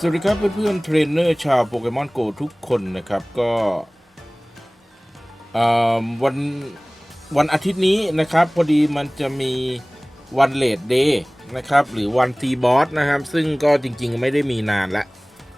สวัสดีครับเพื่อนๆเทรนเนอร์ชาวโปเกมอนโกทุกคนนะครับก็อ่อวันวันอาทิตย์นี้นะครับพอดีมันจะมีวันเลดเดย์นะครับหรือวันตีบอสนะครับ ซึ่งก็จริงๆไม่ได้มีนานแล้ว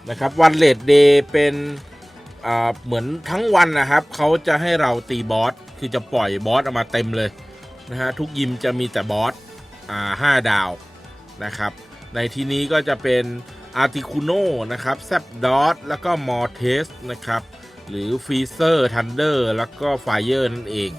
นะครับวันเลดเดย์เป็นอ่าเหมือนทั้งวันนะครับเขาจะให้เราตีบอสคือจะปล่อยบอสออกมาเต็มเลยนะฮะทุกยิมจะมีแต่บอสอ่าห้าดาวนะครับในที่นี้ก็จะเป็น อาร์ติคูโนนะครับแซบดอทแล้วก็มอร์เทสนะครับหรือฟรีเซอร์ทันเดอร์แล้วก็ไฟเออร์นั่นเอง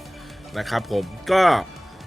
นะครับผมก็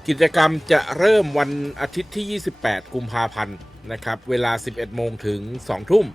กิจกรรมจะเริ่มวันอาทิตย์ที่ 28 กุมภาพันธ์นะครับ เวลา 11 โมงถึง 2 ทุ่ม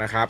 นะครับ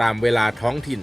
ตามเวลาท้องถิ่น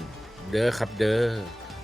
เด้อครับเด้อ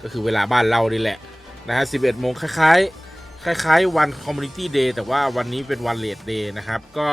ก็คือเวลาบ้านเรานี่แหละนะฮะ 11 โมงคล้ายๆ คล้ายๆ วันคอมมูนิตี้เดย์แต่ว่าวันนี้เป็นวันเลดเดย์นะครับ ก็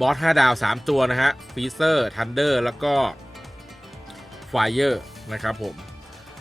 บอส 5 ดาว 3 ตัวนะฮะฟีเซอร์ทันเดอร์แล้วก็ไฟเออร์นะครับผม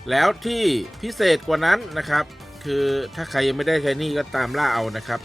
แล้วที่พิเศษกว่านั้นนะครับ คือถ้าใครยังไม่ได้ใช้นี่ก็ตามล่าเอานะครับ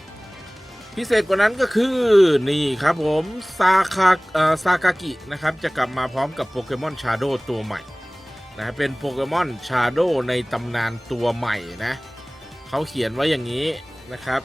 พิเศษกว่านั้นก็คือนี่ครับผมซาคาซากากินะครับ จะกลับมาพร้อมกับโปเกมอนชาโดตัวใหม่นะฮะเป็นโปเกมอนชาโดในตำนานตัวใหม่นะเขาเขียนไว้อย่างนี้นะครับ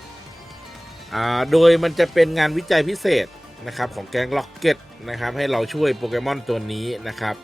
อ่าโดยมันจะเป็นงานวิจัยพิเศษ นะครับของแก๊งล็อกเก็ตนะครับให้เราช่วยโปเกมอนตัวนี้นะครับ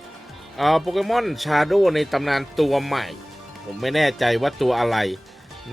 โปเกมอนชาโดในตำนานตัวใหม่ ผมไม่แน่ใจว่าตัวอะไร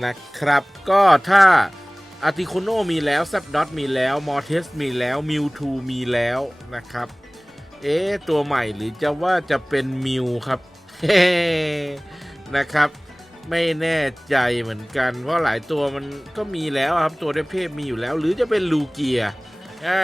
นะครับ ก็ถ้าอาร์ติโคโนมีแล้วแซปดอทมีแล้วมอร์เทสมีแล้วมิวทูมีแล้วนะครับ เอ๊ตัวใหม่หรือจะว่าจะเป็นมิวครับเฮ้นะครับ ไม่แน่ใจเหมือนกัน เพราะหลายตัวมันก็มีแล้วครับตัวได้เพมีอยู่แล้ว หรือจะเป็นลูเกีย อ่า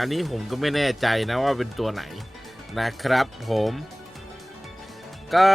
อันนี้ผมก็ไม่แน่ใจนะว่าเป็นตัวไหนนะครับผม ก็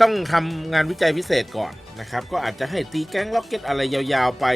ต้องทำงานวิจัยพิเศษก่อนนะครับ ก็อาจจะให้ตีแก๊งล็อกเก็ตอะไรยาวๆไป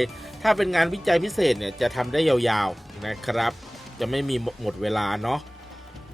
ถ้าเป็นงานวิจัยพิเศษเนี่ยจะทำได้ยาวๆนะครับ จะไม่มีหมดเวลาเนาะ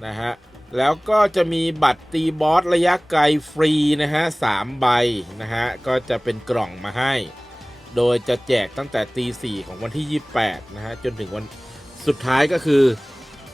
นะฮะแล้วก็จะมีบัตรตีบอสระยะไกลฟรีนะฮะสามใบนะฮะก็จะเป็นกล่องมาให้ โดยจะแจกตั้งแต่ตีสี่ของวันที่ 28 นะฮะ จนถึงวันสุดท้ายก็คือ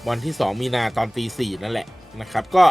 วันที่ 2 มีนาตอนตีสี่นั่นแหละนะครับ ก็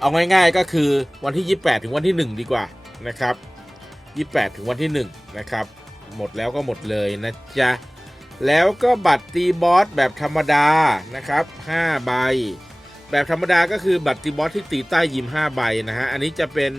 เอาง่ายๆก็คือวันที่ 28 ถึงวันที่ 1 ดีกว่านะครับ 28 ถึงวันที่ 1 นะครับ หมดแล้วก็หมดเลยนะจ๊ะ แล้วก็บัตรตีบอสแบบธรรมดานะครับ5ใบ แบบธรรมดาก็คือบัตรตีบอสที่ตีใต้ยิม 5 ใบนะฮะ อันนี้จะเป็น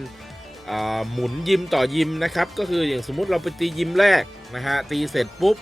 หมุนยิมต่อยิมนะครับ ก็คืออย่างสมมุติเราไปตียิมแรกนะฮะตีเสร็จปุ๊บ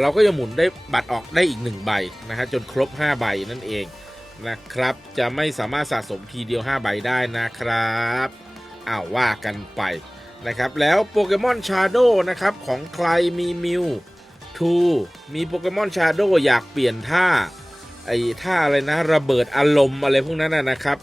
เราก็จะหมุนได้บัตรออกได้อีก 1 ใบนะฮะจนครบ 5 ใบนั่นเองนะครับ จะไม่สามารถสะสมทีเดียว 5 ใบได้นะครับอ้าวว่ากันไปนะครับแล้วโปเกมอนชาโดนะครับของใครมีมิวทูมีโปเกมอนชาโดอยากเปลี่ยนท่าไอ้ท่าอะไรนะระเบิดอารมณ์อะไรพวกนั้นนะครับ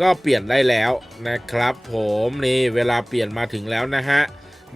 ก็เปลี่ยนได้แล้วนะครับผมนี่เวลาเปลี่ยนมาถึงแล้วนะฮะ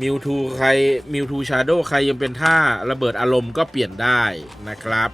มิวทูใครมิวทูชาโดใครยังเป็นท่าระเบิดอารมณ์ก็เปลี่ยนได้นะครับ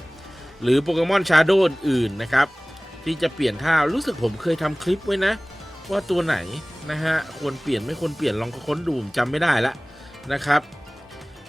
หรือโปเกมอนชาโดอื่นนะครับ ที่จะเปลี่ยนท่ารู้สึกผมเคยทำคลิปไว้นะ ว่าตัวไหนนะฮะควรเปลี่ยนไม่ควรเปลี่ยนลองค้นดูจำไม่ได้ละนะครับ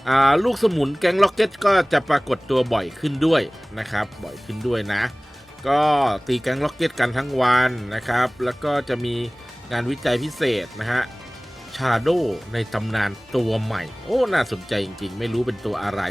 อ่าลูกสมุนแก๊งล็อกเก็ตก็จะปรากฏตัวบ่อยขึ้นด้วยนะครับ บ่อยขึ้นด้วยนะ ก็ตีแก๊งล็อกเก็ตกันทั้งวันนะครับ แล้วก็จะมีงานวิจัยพิเศษนะฮะชาโดในตำนานตัวใหม่ โอ้ น่าสนใจจริงๆ ไม่รู้เป็นตัวอะไร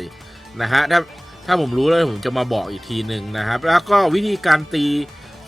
นะฮะถ้าถ้าผมรู้แล้วผมจะมาบอกอีกทีหนึ่งนะครับ แล้วก็วิธีการตี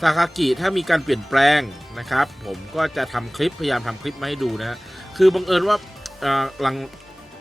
ซากากิถ้ามีการเปลี่ยนแปลงนะครับ ผมก็จะทำคลิปพยายามทำคลิปมาให้ดูนะคือบังเอิญว่าอ่อหลัง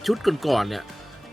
ชุดก่อนๆเนี่ย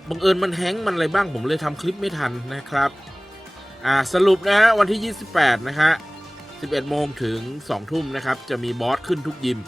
บังเอิญมันแฮงมันอะไรบ้างผมเลยทำคลิปไม่ทันนะครับ อ่าสรุปนะฮะวันที่ 28 นะฮะ 11 โมงถึง 2 ทุ่มนะครับ จะมีบอสขึ้นทุกยิม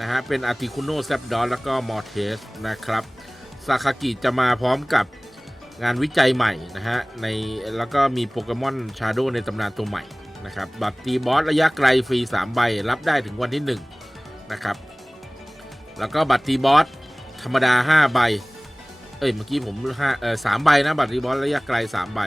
นะฮะ เป็นอาร์ติคุโนแซปดอนแล้วก็มอร์เทสนะครับซาคากิจะมาพร้อมกับงานวิจัยใหม่นะฮะ ในแล้วก็มีโปเกมอนชาโดในตำนานตัวใหม่นะครับบัตรตีบอสระยะไกลฟรี 3 ใบ รับได้ถึงวันที่ 1 นะครับ แล้วก็บัตรตีบอสธรรมดา 5 ใบ เอ้ย เมื่อกี้ผมห้าเออสามใบนะ บัตรตีบอสระยะไกล 3 ใบ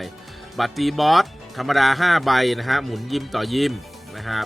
บัตรตีบอสธรรมดา 5 ใบนะฮะ หมุนยิมต่อยิมนะครับ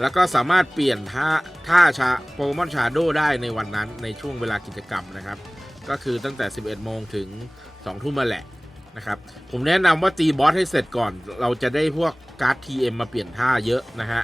แล้วก็สามารถเปลี่ยนท่าท่าชาโปเกมอนชาโดได้ในวันนั้นในช่วงเวลากิจกรรมนะครับ ก็คือตั้งแต่ 11 โมงถึง 2 ทุ่มมาแหละนะครับ ผมแนะนำว่าตีบอสให้เสร็จก่อน เราจะได้พวกการ์ด TM มาเปลี่ยนท่าเยอะนะฮะ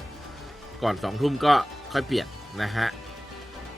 ก่อน2องทุ่มก็ค่อยเปลี่ยนนะฮะ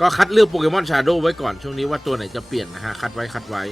ก็คัดเลือกโปเกมอนชาโดไว้ก่อนช่วงนี้ว่าตัวไหนจะเปลี่ยนนะฮะ คัดไว้คัดไว้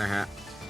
นะฮะ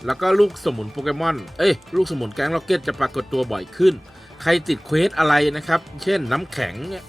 แล้วก็ลูกสมุนโปเกมอน เอ้ย ลูกสมุนแก๊งล็อกเก็ตจะปรากฏตัวบ่อยขึ้น ใครติดเควสอะไรนะครับ เช่นน้ำแข็งเนี่ย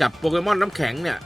จับโปเกมอนน้ำแข็งเนี่ย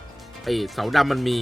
ไอเสาดำมันมี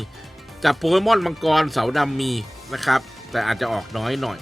จับโปเกมอนมังกรเสาดำมีนะครับ แต่อาจจะออกน้อยหน่อย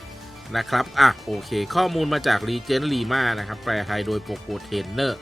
นะครับ อะ โอเค ข้อมูลมาจากรีเจนรีมานะครับ แปลไทยโดยโปโกเทนเนอร์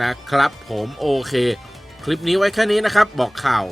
นะครับ ผมโอเค คลิปนี้ไว้แค่นี้นะครับ บอกข่าว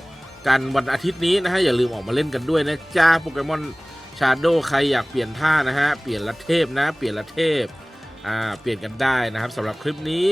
กันวันอาทิตย์นี้นะฮะ อย่าลืมออกมาเล่นกันด้วยนะจ้าโปเกมอน ชาโดใครอยากเปลี่ยนท่านะฮะ เปลี่ยนละเทพนะ เปลี่ยนละเทพ อ่า เปลี่ยนกันได้นะครับสำหรับคลิปนี้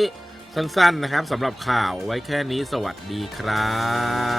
สั้นๆนะครับสำหรับข่าวไว้แค่นี้สวัสดีครั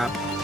บ